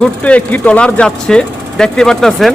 ছোট্ট একটি ট্রলার যাচ্ছে, দেখতে পারতেছেন।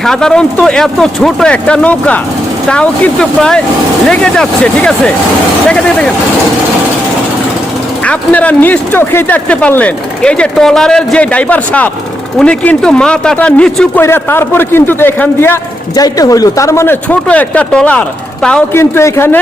সাধারণত এত ছোট একটা নৌকা, তাও কিন্তু প্রায় লেগে যাচ্ছে, ঠিক আছে? দেখে দেখে দেখেন। আপনারা নিজ চোখেই দেখতে পারলেন, এই যে ট্রলারের যে ড্রাইভার সাপ উনি কিন্তু মাথাটা নিচু কইরা তারপর কিন্তু এখান দিয়া যাইতে হইল। তার মানে ছোট একটা ট্রলার, তাও কিন্তু এখানে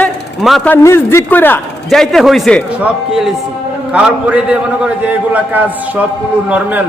মাথা নিচ দিক কইরা যাইতে হইছে। সব খেয়ে লিছি? খাওয়ার পরে দিয়ে মনে করে যে এগুলা কাজ সবগুলো নর্মাল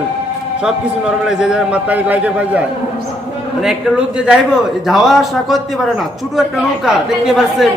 সব কিছু নর্মাল যে যার মাথায় লাইটে পাই যায়। মানে একটা লোক যে যাইবো যাওয়া আসা করতে পারে না। ছোট একটা নৌকা, দেখতে পাচ্ছেন?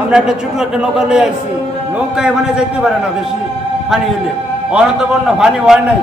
আমরা একটা ছোট একটা নৌকা লিয়ে আইছি। নৌকায় মানে যাইতে পারে না, বেশি পানি হইলে। অনন্তপূর্ণ পানি হয় নাই।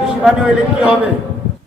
বেশি পানি হইলে কি হবে?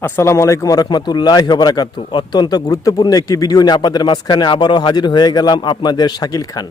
আসসালামু আলাইকুম রহমতুল্লাহ বারাকাতু অত্যন্ত গুরুত্বপূর্ণ একটি ভিডিও নিয়ে আপনাদের মাঝখানে আবারও হাজির হয়ে গেলাম আপনাদের শাকিল খান।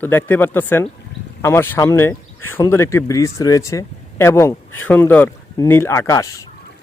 তো দেখতে পারতেছেন, আমার সামনে সুন্দর একটি ব্রিজ রয়েছে এবং সুন্দর নীল আকাশ।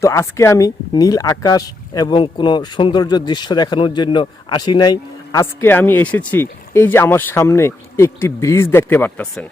তো আজকে আমি নীল আকাশ এবং কোনো সৌন্দর্য দৃশ্য দেখানোর জন্য আসি নাই। আজকে আমি এসেছি এই যে আমার সামনে একটি ব্রিজ দেখতে পারতেছেন।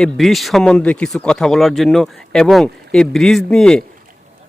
এই ব্রিজ সম্বন্ধে কিছু কথা বলার জন্য এবং এই ব্রিজ নিয়ে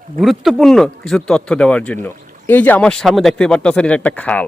গুরুত্বপূর্ণ কিছু তথ্য দেওয়ার জন্য। এই যে আমার সামনে দেখতে পারতেছেন, এটা একটা খাল।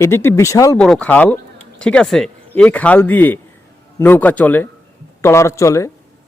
এটি একটি বিশাল বড় খাল, ঠিক আছে? এই খাল দিয়ে নৌকা চলে। ট্রলার চলে,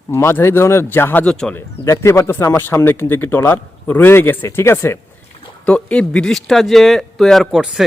মাঝারি ধরনের জাহাজও চলে। দেখতে পারতেছেন আমার সামনে কিন্তু একটি ট্রলার রয়ে গেছে, ঠিক আছে? তো এই ব্রিজটা যে তৈয়ার করছে,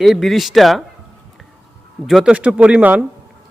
এই ব্রিজটা যথেষ্ট পরিমাণ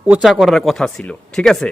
ওচা করার কথা ছিল, ঠিক আছে?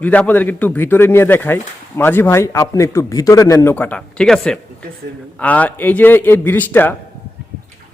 যদি আপনাদেরকে একটু ভিতরে নিয়ে দেখাই, মাঝি ভাই, আপনি একটু ভিতরে নেন নৌকাটা, ঠিক আছে? আর এই যে এই ব্রিজটা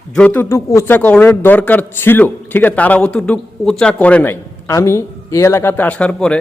যতটুকু উঁচাকরণের দরকার ছিল, ঠিক আছে, তারা অতটুকু ওচা করে নাই। আমি এই এলাকাতে আসার পরে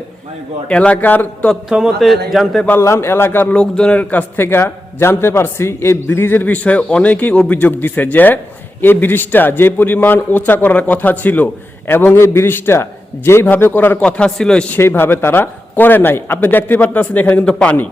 এলাকার তথ্য মতে জানতে পারলাম, এলাকার লোকজনের কাছ থেকে জানতে পারছি, এই ব্রিজের বিষয়ে অনেকেই অভিযোগ দিছে যে এই ব্রিজটা যে পরিমাণ উঁচা করার কথা ছিল এবং এই ব্রিজটা যেইভাবে করার কথা ছিল সেইভাবে তারা করে নাই। আপনি দেখতে পারতেছেন এখানে কিন্তু পানি।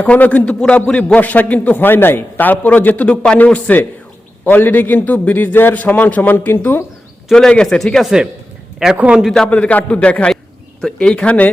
এখনও কিন্তু পুরাপুরি বর্ষা কিন্তু হয় নাই। তারপরও যেতটুকু পানি উঠছে অলরেডি কিন্তু ব্রিজের সমান সমান কিন্তু চলে গেছে, ঠিক আছে? এখন যদি আপনাদেরকে আর একটু দেখাই তো এইখানে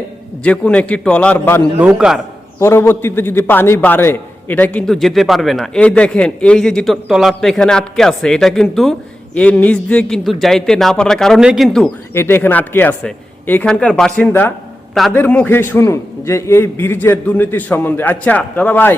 যে কোনো একটি ট্রলার বা নৌকার পরবর্তীতে যদি পানি বাড়ে এটা কিন্তু যেতে পারবে না। এই দেখেন এই যে যে ট্রলারটা এখানে আটকে আছে এটা কিন্তু এই নিচ দিয়ে কিন্তু যাইতে না পারার কারণে কিন্তু এটা এখানে আটকে আছে। এখানকার বাসিন্দা তাদের মুখে শুনুন যে এই ব্রিজের দুর্নীতির সম্বন্ধে। আচ্ছা দাদা ভাই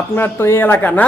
আপনার তো এই এলাকা না?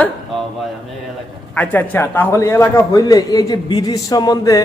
আচ্ছা আচ্ছা তাহলে এলাকা হইলে এই যে ব্রিজ সম্বন্ধে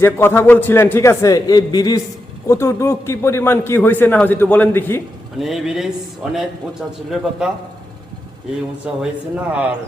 যে কথা বলছিলেন ঠিক আছে এই ব্রিজ কতটুকু কি পরিমাণ কি হয়েছে না হয়েছে একটু বলেন দেখি। মানে এই ব্রিজ অনেক উঁচা ছিল কথা এই উঁচা হয়েছে না আর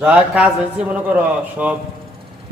যা কাজ হয়েছে মনে করো সব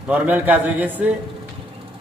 নর্মাল কাজ হয়ে গেছে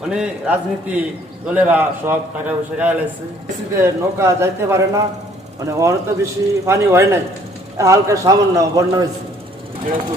মানে রাজনীতি দলেরা সব টাকা পয়সা গায়ে গাইলেছে নৌকা যাইতে পারে না মানে অনেক বেশি পানি হয় নাই হালকা সামান্য বন্যা হয়েছে। এটা তো।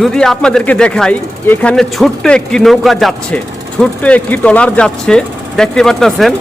যদি আপনাদেরকে দেখাই, এখানে ছোট্ট একটি নৌকা যাচ্ছে, ছোট্ট একটি টলার যাচ্ছে, দেখতে পারতেছেন?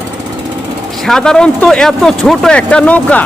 সাধারণত এত ছোট একটা নৌকা,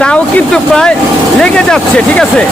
তাও কিন্তু প্রায় লেগে যাচ্ছে, ঠিক আছে?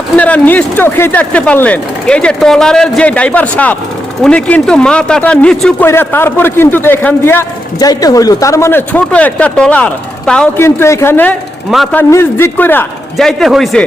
আপনারা নিজ চোখেই দেখতে পারলেন, এই যে টলারের যে ড্রাইভার সাপ উনি কিন্তু মাথাটা নিচু কইরা তারপর কিন্তু এখান দিয়া যাইতে হইল। তার মানে ছোট একটা ট্রলার তাও কিন্তু এখানে মাথা নিচ দিক কইরা যাইতে হইছে।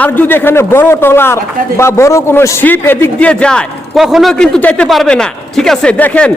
আর যদি এখানে বড় ট্রলার বা বড় কোনো শিপ এদিক দিয়ে যায়, কখনো কিন্তু যাইতে পারবে না। ঠিক আছে, দেখেন,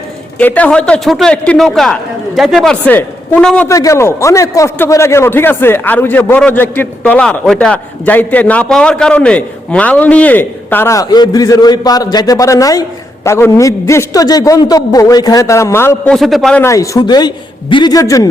এটা হয়তো ছোট একটি নৌকা, যাইতে পারছে। কোনো মতে গেল, অনেক কষ্ট করে গেল, ঠিক আছে? আর ওই যে বড় যে একটি ট্রলার ওইটা যাইতে না পাওয়ার কারণে মাল নিয়ে তারা এই ব্রিজের ওই পার যাইতে পারে নাই। তারপর নির্দিষ্ট যে গন্তব্য, ওইখানে তারা মাল পৌঁছাতে পারে নাই, শুধু এই ব্রিজের জন্য।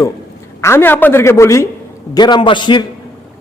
আমি আপনাদেরকে বলি, গ্রামবাসীর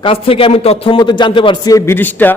কাছ থেকে আমি তথ্য মতে জানতে পারছি এই ব্রিজটা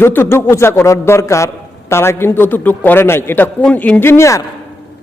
যতটুকু উঁচা করার দরকার, তারা কিন্তু অতটুকু করে নাই। এটা কোন ইঞ্জিনিয়ার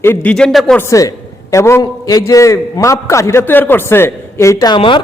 এই ডিজাইনটা করছে এবং এই যে মাপকাঠিটা তৈরি করছে, এইটা আমার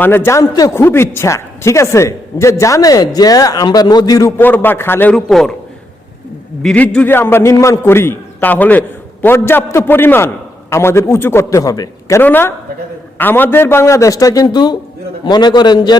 মানে জানতে খুব ইচ্ছা, ঠিক আছে? যে জানে যে আমরা নদীর উপর বা খালের উপর ব্রিজ যদি আমরা নির্মাণ করি, তাহলে পর্যাপ্ত পরিমাণ আমাদের উঁচু করতে হবে। কেননা আমাদের বাংলাদেশটা কিন্তু মনে করেন যে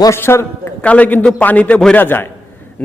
বর্ষার কালে কিন্তু পানিতে ভরা যায়।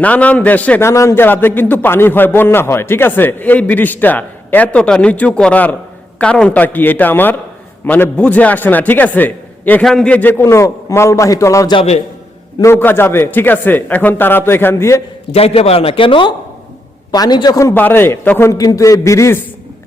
নানান দেশে, নানান জেলাতে কিন্তু পানি হয়, বন্যা হয়, ঠিক আছে? এই ব্রিজটা এতটা নিচু করার কারণটা কি? এটা আমার মানে বুঝে আসে না, ঠিক আছে? এখান দিয়ে যে কোনো মালবাহী ট্রলার যাবে, নৌকা যাবে, ঠিক আছে? এখন তারা তো এখান দিয়ে যাইতে পারে না। কেন? পানি যখন বাড়ে, তখন কিন্তু এই ব্রিজ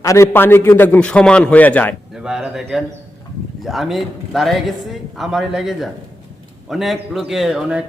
আর এই পানি কিন্তু একদম সমান হয়ে যায়। বাইরে দেখেন, যে আমি দাঁড়িয়ে গেছি, আমারই লেগে যায়। অনেক লোকে অনেক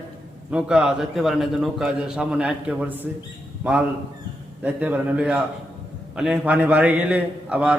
নৌকা যেতে পারে না, যে নৌকা যে সামনে আটকে পড়ছে, মাল যেতে পারে না, লইয়া অনেক পানি বাড়ে গেলে আবার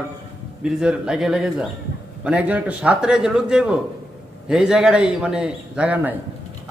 ব্রিজের লাগে লেগে যায়। মানে একজন একটা সাঁতরে যে লোক যাইব এই জায়গাটাই মানে জায়গা নাই।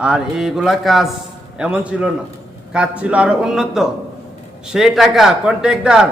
আর এইগুলা কাজ এমন ছিল না, কাজ ছিল আরও উন্নত। সেই টাকা কন্ট্রাক্টর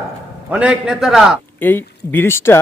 অনেক নেতারা। এই ব্রিজটা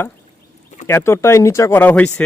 এতটাই নিচা করা হয়েছে।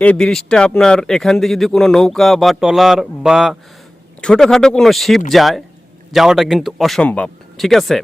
এই ব্রিজটা আপনার এখান দিয়ে যদি কোনো নৌকা বা ট্রলার বা ছোটোখাটো কোনো শিপ যায় যাওয়াটা কিন্তু অসম্ভব ঠিক আছে?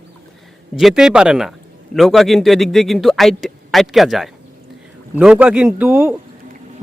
যেতেই পারে না। নৌকা কিন্তু এদিক দিয়ে কিন্তু আইট আটকা যায়। নৌকা কিন্তু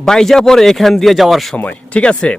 বাইজা পরে এখান দিয়ে যাওয়ার সময় ঠিক আছে?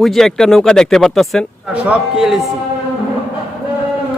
ওই যে একটা নৌকা দেখতে পারতেছেন। সব খেয়ে লিছি?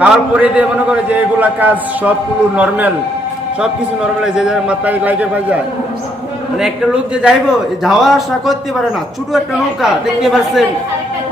খাওয়ার পরে দিয়ে মনে করে যে এগুলা কাজ সবগুলো নর্মাল সব কিছু নর্মাল যে যার মাথায় লাইটে পাই যায়। মানে একটা লোক যে যাইবো যাওয়া আসা করতে পারে না। ছোট একটা নৌকা, দেখতে পাচ্ছেন?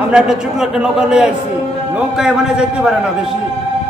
আমরা একটা ছোট একটা নৌকা লয়ে আসছি। নৌকায় মানে যেতে পারে না বেশি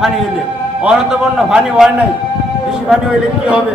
পানি হইলে। অনন্তবর্ণ পানি হয় নাই। বেশি পানি হইলে কি হবে?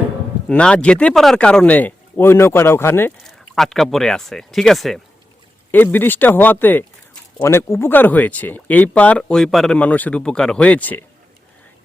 না যেতে পারার কারণে ওই নৌকাটা ওখানে আটকা পড়ে আছে। ঠিক আছে? এই ব্রিজটা হওয়াতে অনেক উপকার হয়েছে। এই পার ওই পারের মানুষের উপকার হয়েছে।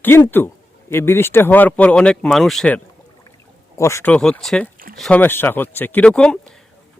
কিন্তু এই ব্রিজটা হওয়ার পর অনেক মানুষের কষ্ট হচ্ছে সমস্যা হচ্ছে। কীরকম?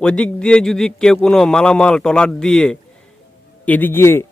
ওদিক দিয়ে যদি কেউ কোনো মালামাল টলার দিয়ে এদিকে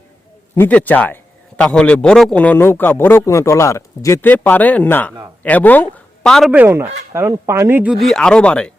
নিতে চায় তাহলে বড় কোনো নৌকা বড় কোনো ট্রলার যেতে পারে না এবং পারবেও না। কারণ পানি যদি আরও বাড়ে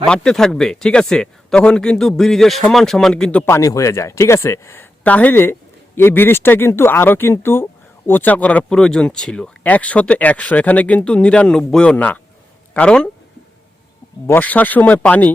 বাড়তে থাকবে ঠিক আছে? তখন কিন্তু ব্রিজের সমান সমান কিন্তু পানি হয়ে যায়, ঠিক আছে? তাহলে এই ব্রিজটা কিন্তু আরও কিন্তু ওচা করার প্রয়োজন ছিল, একশোতে একশো, এখানে কিন্তু নিরানব্বইও না। কারণ বর্ষার সময় পানি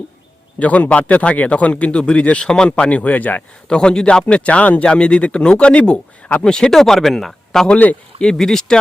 যখন বাড়তে থাকে, তখন কিন্তু ব্রিজের সমান পানি হয়ে যায়। তখন যদি আপনি চান যে আমি এদিকে একটা নৌকা নিব, আপনি সেটাও পারবেন না। তাহলে এই ব্রিজটা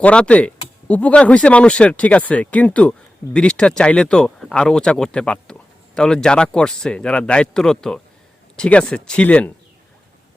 করাতে উপকার হয়েছে মানুষের, ঠিক আছে? কিন্তু ব্রিজটা চাইলে তো আরও ওচা করতে পারতো। তাহলে যারা করছে যারা দায়িত্বরত ঠিক আছে ছিলেন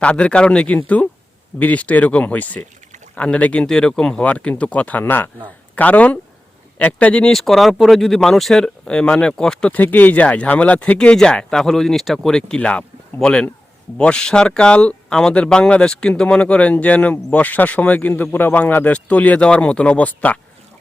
তাদের কারণে কিন্তু ব্রিজটা এরকম হয়েছে নাহলে কিন্তু এরকম হওয়ার কিন্তু কথা না। কারণ একটা জিনিস করার পরে যদি মানুষের মানে কষ্ট থেকেই যায় ঝামেলা থেকেই যায় তাহলে ওই জিনিসটা করে কি লাভ? বলেন বর্ষার কাল আমাদের বাংলাদেশ কিন্তু মনে করেন যে বর্ষার সময় কিন্তু পুরো বাংলাদেশ তলিয়ে যাওয়ার মতন অবস্থা।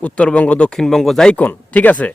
উত্তরবঙ্গ দক্ষিণবঙ্গ যাইকোন ঠিক আছে?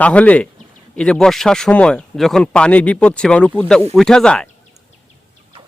তাহলে এই যে বর্ষার সময় যখন পানির বিপদ সীমার উপর উঠা যায়,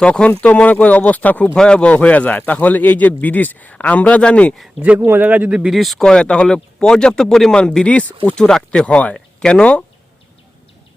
তখন তো মনে করি অবস্থা খুব ভয়াবহ হয়ে যায়। তাহলে এই যে ব্রিজ আমরা জানি যে কোনো জায়গায় যদি ব্রিজ করে, তাহলে পর্যাপ্ত পরিমাণ ব্রিজ উঁচু রাখতে হয়। কেন?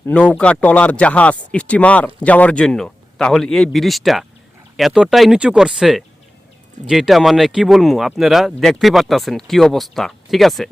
নৌকা টলার জাহাজ, স্টিমার যাওয়ার জন্য। তাহলে এই ব্রিজটা এতটাই নিচু করছে, যেটা মানে কি বলব, আপনারা দেখতে পারতেছেন কি অবস্থা। ঠিক আছে?